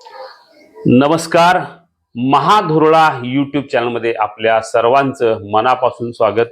नमस्कार. महाधुरळा यूट्यूब चॅनलमध्ये आपल्या सर्वांचं मनापासून स्वागत.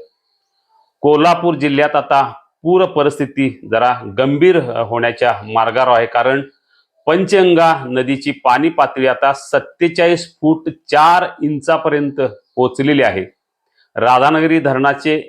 कोल्हापूर जिल्ह्यात आता पूर परिस्थिती जरा गंभीर होण्याच्या मार्गावर आहे कारण पंचगंगा नदीची पाणी पातळी आता सत्तेचाळीस फूट चार इंचापर्यंत पोचलेली आहे. राधानगरी धरणाचे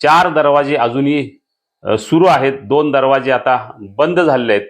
चार दरवाजे अजूनही सुरू आहेत. दोन दरवाजे आता बंद झालेले आहेत.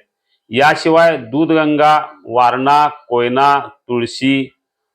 याशिवाय दूधगंगा वारणा कोयना तुळशी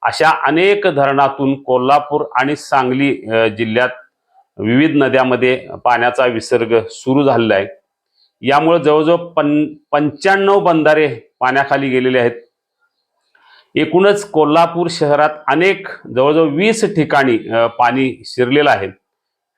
अशा अनेक धरणातून कोल्हापूर आणि सांगली जिल्ह्यात विविध नद्यामध्ये पाण्याचा विसर्ग सुरू झालेला आहे. यामुळे जवळजवळ पं पंच्याण्णव बंधारे पाण्याखाली गेलेले आहेत. एकूणच कोल्हापूर शहरात अनेक जवळजवळ वीस ठिकाणी पाणी शिरलेलं आहे.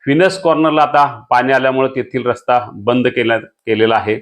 फिनस कॉर्नरला आता पाणी आल्यामुळे तेथील रस्ता बंद केला केलेला आहे.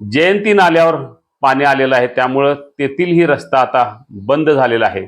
जयंती नाल्यावर पाणी आलेलं आहे. त्यामुळं तेथीलही रस्ता आता बंद झालेला आहे.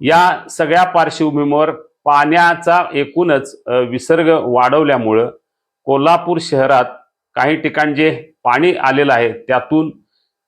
या सगळ्या पार्श्वभूमीवर पाण्याचा एकूणच विसर्ग वाढवल्यामुळं कोल्हापूर शहरात काही ठिकाण जे पाणी आलेलं आहे त्यातून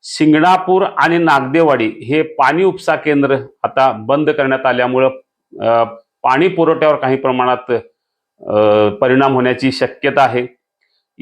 शिंगणापूर आणि नागदेवाडी हे पाणी उपसा केंद्र आता बंद करण्यात आल्यामुळं पाणी पुरवठ्यावर काही प्रमाणात परिणाम होण्याची शक्यता आहे.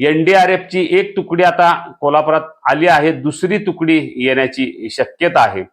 एन डी आर एफची एक तुकडी आता कोल्हापुरात आली आहे. दुसरी तुकडी येण्याची शक्यता आहे.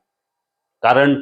कारण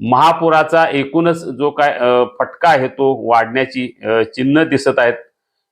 महापुराचा एकूणच जो काय फटका आहे तो वाढण्याची चिन्ह दिसत आहेत.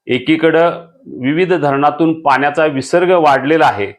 एकीकडं विविध धरणातून पाण्याचा विसर्ग वाढलेला आहे.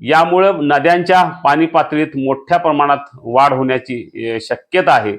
यामुळं नद्यांच्या पाणी पातळीत मोठ्या प्रमाणात वाढ होण्याची शक्यता आहे.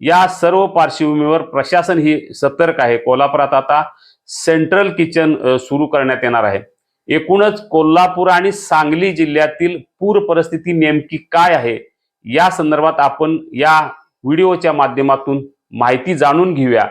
या सर्व पार्श्वभूमीवर प्रशासन ही सतर्क आहे. कोल्हापुरात आता सेंट्रल किचन सुरू करण्यात येणार आहे. एकूणच कोल्हापूर आणि सांगली जिल्ह्यातील पूर परिस्थिती नेमकी काय आहे या संदर्भात आपण या व्हिडिओच्या माध्यमातून माहिती जाणून घेऊया.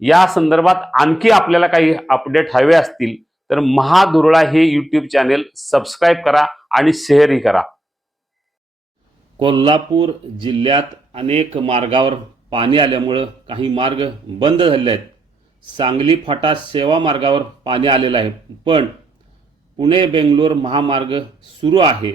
या संदर्भात आणखी आपल्याला काही अपडेट हवे असतील तर महादुरळा हे यूट्यूब चॅनेल सबस्क्राईब करा आणि शेअरही करा. कोल्हापूर जिल्ह्यात अनेक मार्गावर पाणी आल्यामुळं काही मार्ग बंद झाले आहेत. सांगली फाटा सेवा मार्गावर पाणी आलेलं आहे. पण पुणे बेंगलोर महामार्ग सुरू आहे.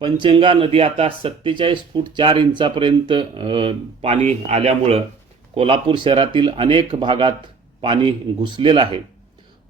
पंचंगा नदी आता सत्तेचाळीस फूट चार इंचापर्यंत पाणी आल्यामुळं कोल्हापूर शहरातील अनेक भागात पाणी घुसलेलं आहे.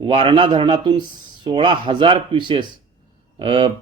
वारणा धरणातून सोळा हजार क्युसेस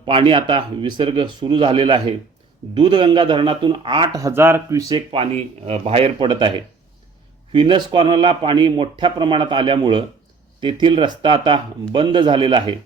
पाणी आता विसर्ग सुरू झालेला आहे. दूधगंगा धरणातून आठ हजार क्युसेक पाणी बाहेर पडत आहे. व्हिनस कॉर्नरला पाणी मोठ्या प्रमाणात आल्यामुळं तेथील रस्ता आता बंद झालेला आहे.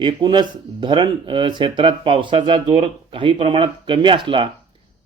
एकूणच धरण क्षेत्रात पावसाचा जोर काही प्रमाणात कमी असला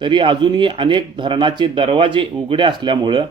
तरी अजूनही अनेक धरणाचे दरवाजे उघडे असल्यामुळं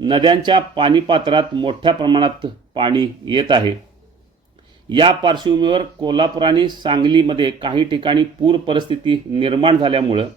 नद्यांच्या पाणीपात्रात मोठ्या प्रमाणात पाणी येत आहे. या पार्श्वभूमीवर कोल्हापूर आणि सांगलीमध्ये काही ठिकाणी पूर परिस्थिती निर्माण झाल्यामुळं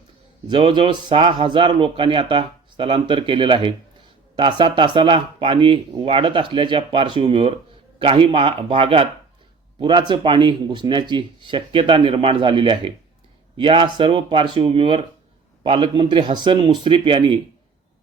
जवळजवळ सहा हजार लोकांनी आता स्थलांतर केलेलं आहे. तासा तासाला पाणी वाढत असल्याच्या पार्श्वभूमीवर काही मा भागात पुराचं पाणी घुसण्याची शक्यता निर्माण झालेली आहे. या सर्व पार्श्वभूमीवर पालकमंत्री हसन मुश्रीफ यांनी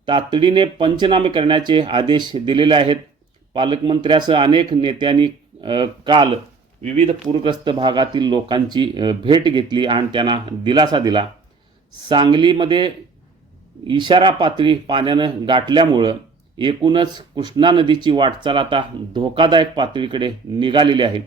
तातडीने पंचनामे करण्याचे आदेश दिलेले आहेत. पालकमंत्र्यासह अनेक नेत्यांनी काल विविध पूरग्रस्त भागातील लोकांची भेट घेतली आणि त्यांना दिलासा दिला. सांगलीमध्ये इशारा पातळी पाण्यानं गाठल्यामुळं एकूणच कृष्णा नदीची वाटचाल आता धोकादायक पातळीकडे निघालेली आहे.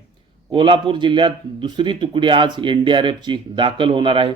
कोल्हापूर जिल्ह्यात दुसरी तुकडी आज एन डी आर एफची दाखल होणार आहे.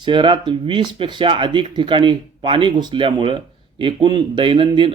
शहरात वीसपेक्षा अधिक ठिकाणी पाणी घुसल्यामुळं एकूण दैनंदिन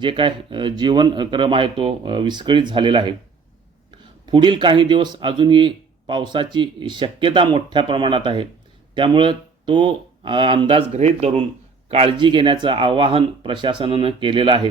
जे काय जीवनक्रम आहे तो विस्कळीत झालेला आहे. पुढील काही दिवस अजूनही पावसाची शक्यता मोठ्या प्रमाणात आहे. त्यामुळं तो अंदाज गृहीत धरून काळजी घेण्याचं आवाहन प्रशासनानं केलेलं आहे.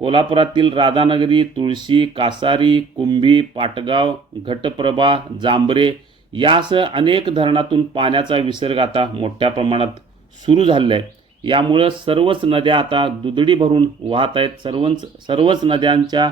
कोल्हापुरातील राधानगरी तुळशी कासारी कुंभी पाटगाव घटप्रभा जांभरे यासह अनेक धरणातून पाण्याचा विसर्ग आता मोठ्या प्रमाणात सुरू झालेला आहे. यामुळं सर्वच नद्या आता दुधडी भरून वाहत आहेत. सर्वच सर्वच नद्यांच्या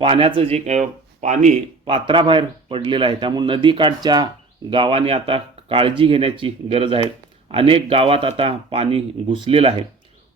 पाण्याचं जे पाणी पात्राबाहेर पडलेलं आहे त्यामुळे नदीकाठच्या गावांनी आता काळजी घेण्याची गरज आहे. अनेक गावात आता पाणी घुसलेलं आहे.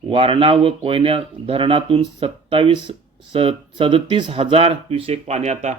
वारणा व कोयना धरणातून सत्तावीस स सदतीस हजार क्युसेक पाणी आता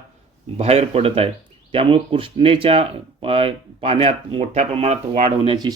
बाहेर पडत आहे. त्यामुळे कृष्णेच्या पाण्यात मोठ्या प्रमाणात वाढ होण्याची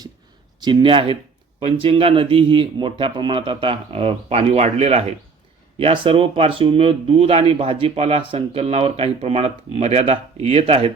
चिन्हे आहेत. पंचिंगा नदी ही मोठ्या प्रमाणात आता पाणी वाढलेलं आहे. या सर्व पार्श्वभूमीवर दूध आणि भाजीपाला संकलनावर काही प्रमाणात मर्यादा येत आहेत.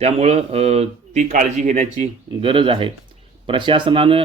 त्यामुळं ती काळजी घेण्याची गरज आहे. प्रशासनानं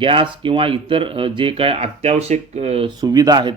गॅस किंवा इतर जे काय अत्यावश्यक सुविधा आहेत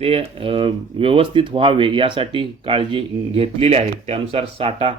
ते व्यवस्थित व्हावे यासाठी काळजी घेतलेली आहे. त्यानुसार साठा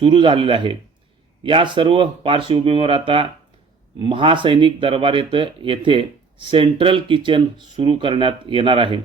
सुरू झालेला आहे. या सर्व पार्श्वभूमीवर आता महासैनिक दरबार येथं येथे सेंट्रल किचन सुरू करण्यात येणार आहे.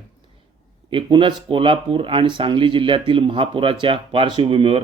एकूणच कोल्हापूर आणि सांगली जिल्ह्यातील महापुराच्या पार्श्वभूमीवर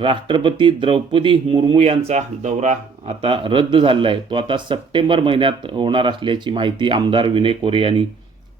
राष्ट्रपती द्रौपदी मुर्मू यांचा दौरा आता रद्द झालेला आहे तो आता सप्टेंबर महिन्यात होणार असल्याची माहिती आमदार विनय कोरे यांनी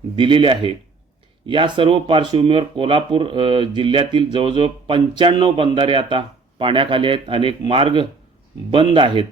दिलेली आहे. या सर्व पार्श्वभूमीवर कोल्हापूर जिल्ह्यातील जवळजवळ पंच्याण्णव बंधारे आता पाण्याखाली आहेत. अनेक मार्ग बंद आहेत.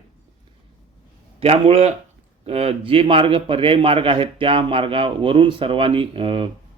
त्यामुळं जे मार्ग पर्यायी मार्ग आहेत त्या मार्गावरून सर्वांनी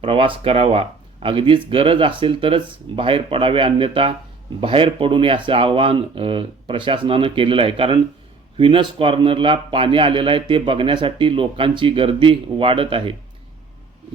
प्रवास करावा. अगदीच गरज असेल तरच बाहेर पडावे अन्यथा बाहेर पडू नये असं आवाहन प्रशासनानं केलेलं आहे. कारण व्हिनस कॉर्नरला पाणी आलेलं आहे ते बघण्यासाठी लोकांची गर्दी वाढत आहे.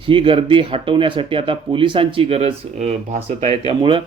ही गर्दी हटवण्यासाठी आता पोलिसांची गरज भासत आहे. त्यामुळं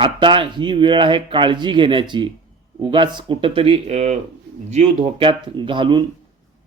आता ही वेळ आहे काळजी घेण्याची. उगाच कुठंतरी जीव धोक्यात घालून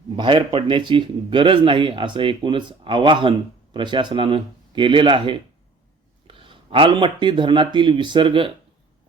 बाहेर पडण्याची गरज नाही असं एकूणच आवाहन प्रशासनानं केलेलं आहे. आलमट्टी धरणातील विसर्ग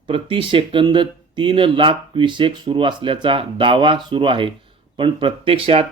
प्रति सेकंद तीन लाख क्युसेक सुरू असल्याचा दावा सुरू आहे. पण प्रत्यक्षात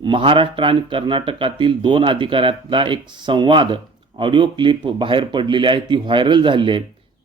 महाराष्ट्र आणि कर्नाटकातील दोन अधिकाऱ्यातला एक संवाद ऑडिओ क्लिप बाहेर पडलेली आहे ती व्हायरल झालेली आहे.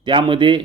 त्यामध्ये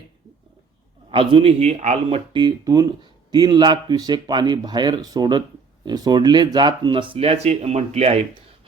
अजूनही आलमट्टीतून तीन लाख क्युसेक पाणी बाहेर सोडत सोडले जात नसल्याचे म्हटले आहे.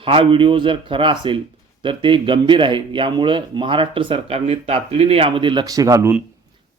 हा व्हिडिओ जर खरा असेल तर ते गंभीर आहे. यामुळं महाराष्ट्र सरकारने तातडीने यामध्ये लक्ष घालून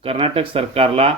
कर्नाटक सरकारला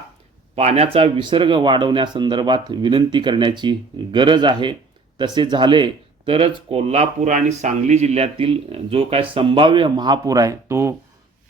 पाण्याचा विसर्ग वाढवण्यासंदर्भात विनंती करण्याची गरज आहे. तसे झाले तरच कोल्हापूर आणि सांगली जिल्ह्यातील जो काय संभाव्य महापूर आहे तो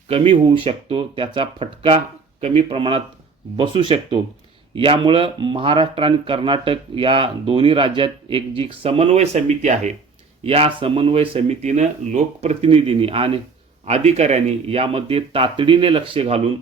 कमी होऊ शकतो. त्याचा फटका कमी प्रमाणात बसू शकतो. यामुळं महाराष्ट्र आणि कर्नाटक या दोन्ही राज्यात एक जी समन्वय समिती आहे. या समन्वय समितीनं लोकप्रतिनिधींनी आणि अधिकाऱ्यांनी यामध्ये तातडीने लक्ष घालून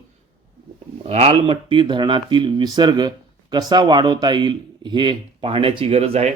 आलमट्टी धरणातील विसर्ग कसा वाढवता येईल हे पाहण्याची गरज आहे.